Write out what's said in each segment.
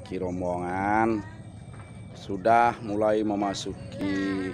memiliki rombongan sudah mulai memasuki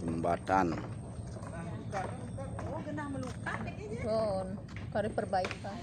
jembatan. Yun, kari perbaikan.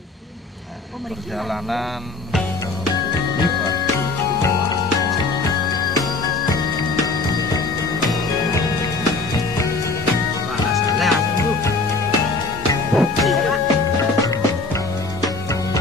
perjalanan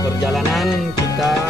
perjalanan kita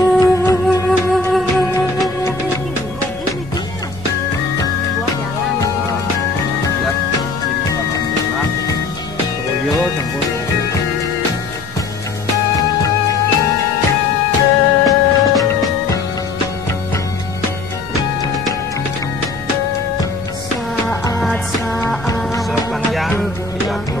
İlla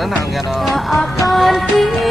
đến nào nghe ờ, nào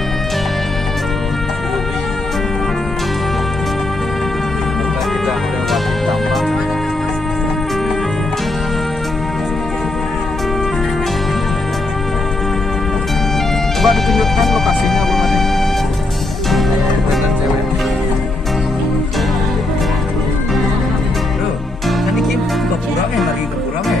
lagi ke pura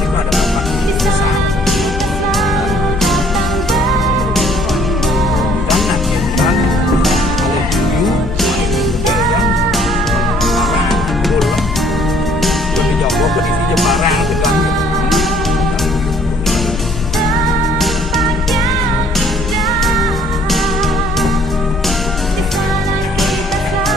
talking about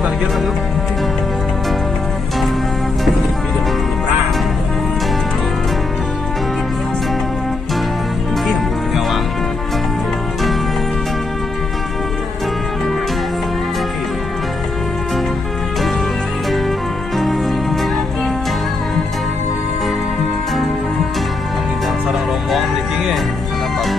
cualquier reloj.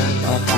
Memasuki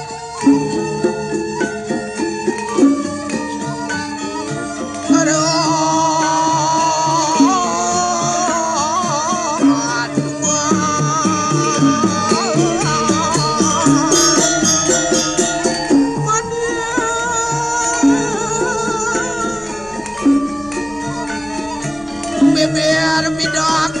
me, me, me, dog.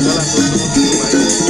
Ela é mundo mais.